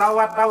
สวัสดี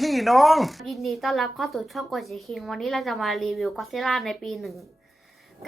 พี่น้อง ยินดีต้อนรับเข้าสู่ช่องกดสีคิง วันนี้เราจะมารีวิวก็ซิล่าในปี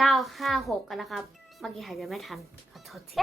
1956 กันนะครับ เมื่อกี้หายใจไม่ทัน ขอโทษที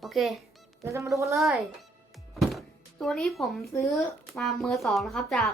โอเค เราจะมาดูกันเลย ตัวนี้ผมซื้อมาเมือสองนะครับ จาก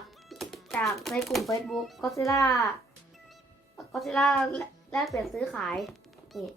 จากในกลุ่ม Facebook ก็ซิล่าก็ซิล่าแลกเปลี่ยนซื้อขาย นี่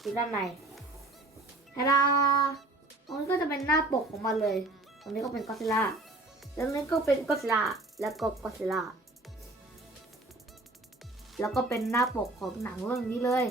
อยู่ด้านในฮาดาตรงนี้ก็จะเป็นหน้าปกของมันเลย ตรงนี้ก็เป็นก็ซิล่า แล้วนี่ก็เป็นก็อดซิลาแล้วก็ก็อดซิลาแล้วก็เป็นหน้าปกของหนังเรื่องนี้เลย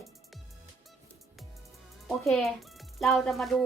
โอเค เราจะมาดู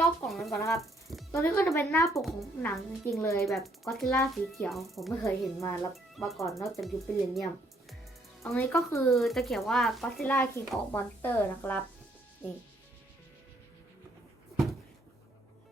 รอบกล่องกันก่อนนะครับ ตัวนี้ก็จะเป็นหน้าปกของหนังจริงๆเลย แบบก็อดซิล่าสีเขียว ผมไม่เคยเห็นมาแล้วมาก่อนนอกจากยูปิเลเนียมตรงนี้ก็คือจะเขียนว่าก็อดซิลล่าคิงออฟมอนสเตอร์นะครับนี่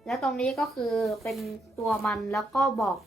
แล้วตรงนี้ก็คือเป็นตัวมันแล้วก็บอก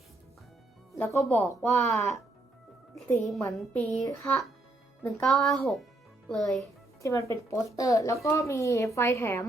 แล้วก็บอกว่าสีเหมือนปีค่ะหนึ่งเก้าห้าหกเลย ที่มันเป็นโปสเตอร์ แล้วก็มีไฟแถม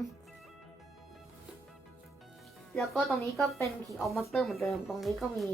แล้วก็ตรงนี้ก็เป็นขีออมมอนสเตอร์เหมือนเดิม ตรงนี้ก็มี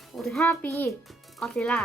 65ปีออสซิล่า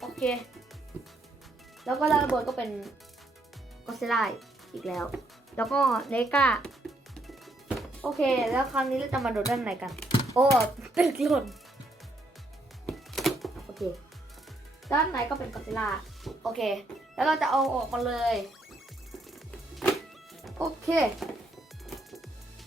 โอเค แล้วก็ลาระเบิดก็เป็นกอซิล่าอีกแล้ว แล้วก็เนกา โอเค แล้วครั้งนี้เราจะมาดูด้านในกัน โอ้ตึกหล่นโอเค ด้านในก็เป็นกอซิล่าโอเค แล้วเราจะเอาออกมาเลย โอเค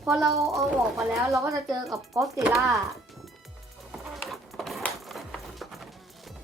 พอเราเอาออกมาแล้ว เราก็จะเจอกับกอซิล่า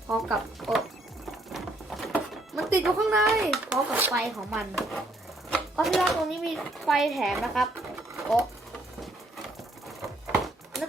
พร้อมกับโอ้มันติดอยู่ข้างในพร้อมกับไฟของมันกอซิล่าตรงนี้มีไฟแถมนะครับโอ้นั่น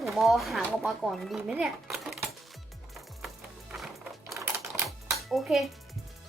ผมเอาหางออกมาก่อนดีไหมเนี่ย โอเค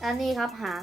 อันนี้ครับหาง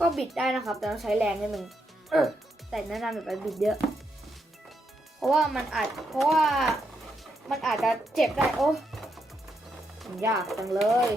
ก็บิดได้นะครับ แต่ต้องใช้แรงนิดนึงเออแต่แนะนำแบบบิดเยอะ เพราะว่ามันอาจ เพราะว่ามันอาจจะเจ็บได้ โอ้มันยากจังเลย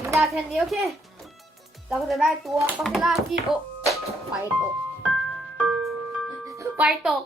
มันยากแค่นี้โอเค เราก็จะได้ตัวคอสซิล่าที่โอ้ไฟตก ไฟตก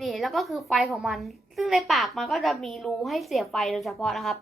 นี่แล้วก็คือไฟของมัน ซึ่งในปากมันก็จะมีรูให้เสียบไฟโดยเฉพาะนะครับ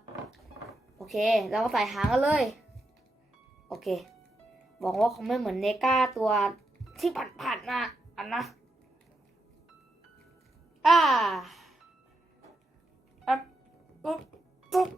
โอเค เราก็ใส่หางกันเลย โอเคบอกว่าคงไม่เหมือนเนก้าตัวที่ผัดๆนะอันนะอ่าอะปุ๊บปุ๊บ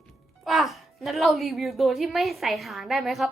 อะนั้นเรารีวิวตัวที่ไม่ใส่หางได้ไหมครับ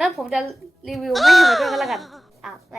นั่นผมจะรีวิวไม่เหมือนด้วยกันแล้วกันอะแห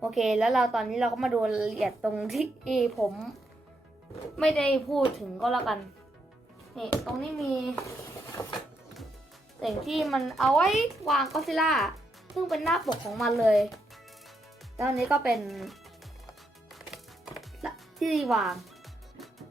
โอเค แล้วเราตอนนี้เราก็มาดูละเอียดตรงที่ผมไม่ได้พูดถึงก็แล้วกัน นี่ตรงนี้มีสิ่งที่มันเอาไว้วางก็ซิล่า ซึ่งเป็นหน้าปกของมันเลย แล้วอันนี้ก็เป็นที่วาง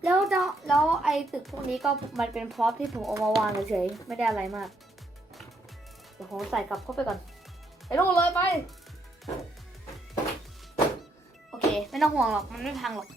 แล้วจ้าแล้วไอ้ตึกพวกนี้ก็มันเป็นพร็อพที่ผมเอามาวางเฉยๆไม่ได้อะไรมาก เดี๋ยวผมใส่กลับเข้าไปก่อน ไปลงเลยไป ไม่ต้องห่วงหรอกมันไม่พังหรอก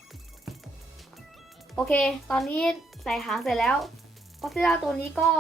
โอเค ตอนนี้ใส่หางเสร็จแล้วก็ซิล่าตัวนี้ก็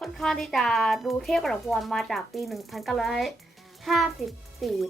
ค่อนข้างที่จะดูเทพประพรมาจากปี 1954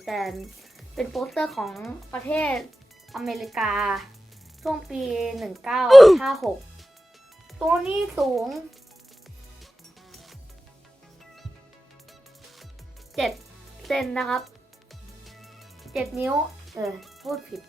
แต่เป็นโปสเตอร์ของประเทศอเมริกา ช่วงปี 1956 ตัวนี้สูง 7 เซนนะครับ 7 นิ้ว เออพูดผิด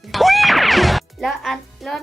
แล้วอันแล้ว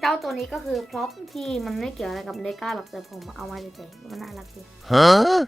เจ้าตัวนี้ก็คือพร็อพที่มันไม่เกี่ยวอะไรกับเนก้าหรอกแต่ผมเอามาเฉยๆมันน่ารักดี Huh?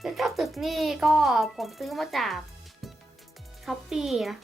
แล้วเจ้าตึกนี่ก็ผมซื้อมาจากช้อปปี้นะ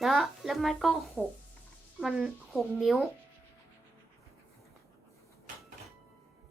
แล้วแล้วมันก็หกมันหกนิ้ว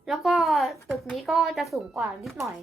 แล้วก็ตึกนี้ก็จะสูงกว่านิดหน่อย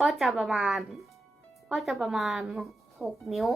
ก็จะประมาณ ก็จะประมาณ หกนิ้ว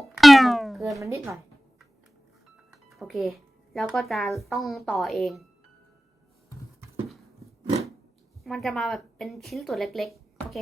เกินมันนิดหน่อย โอเค แล้วก็จะต้องต่อเอง มันจะมาแบบเป็นชิ้นส่วนเล็ก ๆ โอเค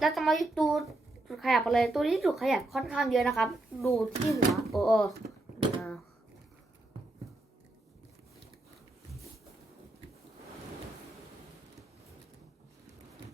เราจะมาดูขยับกันเลย ตัวนี้จุดขยับค่อนข้างเยอะนะครับ ดูที่หัวโอ้โอ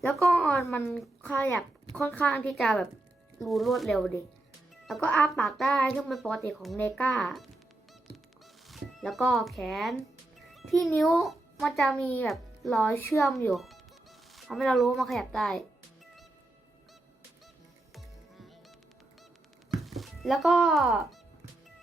แล้วก็มันขยับค่อนข้างที่จะแบบรูรวดเร็วดิ แล้วก็อ้าปากได้ซึ่งเป็นปกติของเนก้า แล้วก็แขน ที่นิ้วมันจะมีแบบรอยเชื่อมอยู่ทำให้เรารู้ว่ามันขยับได้ แล้วก็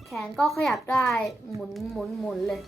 แขนก็ขยับได้หมุนหมุนหมุนเลย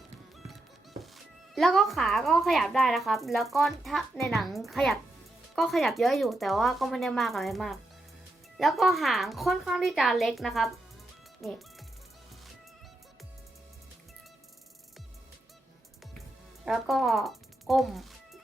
แล้วก็ขาก็ขยับได้นะครับ แล้วก็ถ้าในหนังขยับก็ขยับเยอะอยู่แต่ว่าก็ไม่ได้มากอะไรมาก แล้วก็หางค่อนข้างที่จะเล็กนะครับ นี่ แล้วก็ก้ม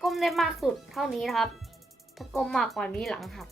ก้มได้มากสุดเท่านี้นะครับ ถ้าก้มมากกว่านี้หลังหัก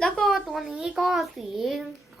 แล้วก็ตัวนี้ก็สี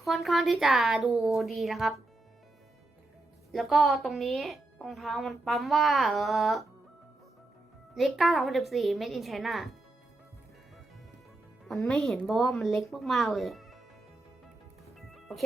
ค่อนข้างที่จะดูดีนะครับ แล้วก็ตรงนี้ตรงเท้ามันปั๊มว่า เออเล็กก้าสองพันสิบสี่ made in China มันไม่เห็นเพราะว่ามันเล็กมากๆเลย โอเค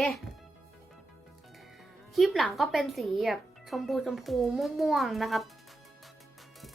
คลิปหลังก็เป็นสีแบบชมพูชมพูม่วงๆนะครับ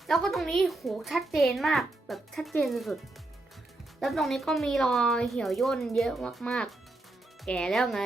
แล้วก็ตรงนี้หูชัดเจนมากแบบชัดเจนสุดๆ แล้วตรงนี้ก็มีรอยเหี่ยวย่นเยอะมากๆ แก่แล้วไง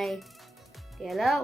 แก่แล้ว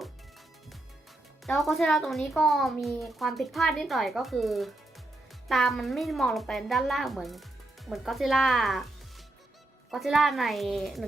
แล้วก็เซราตรงนี้ก็มีความผิดพลาดนิดหน่อยก็คือ ตามันไม่มองลงไปด้านล่างเหมือน เหมือนก็ซิล่า ก็จิล่าใน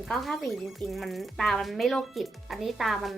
1954 จริง ๆ มันตามันไม่โรคจิต อันนี้ตามัน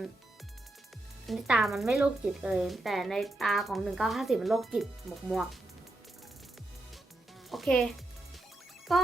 อันนี้ตามันไม่โรคจิตเลย แต่ในตาของ 1954 มันโรคจิตหมวกหมวก โอเค ก็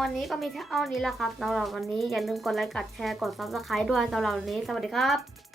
วันนี้ก็มีเท่านี้แหละครับสำหรับวันนี้อย่าลืมกดไลค์กดแชร์กด subscribe ด้วยสำหรับวันนี้ สวัสดีครับ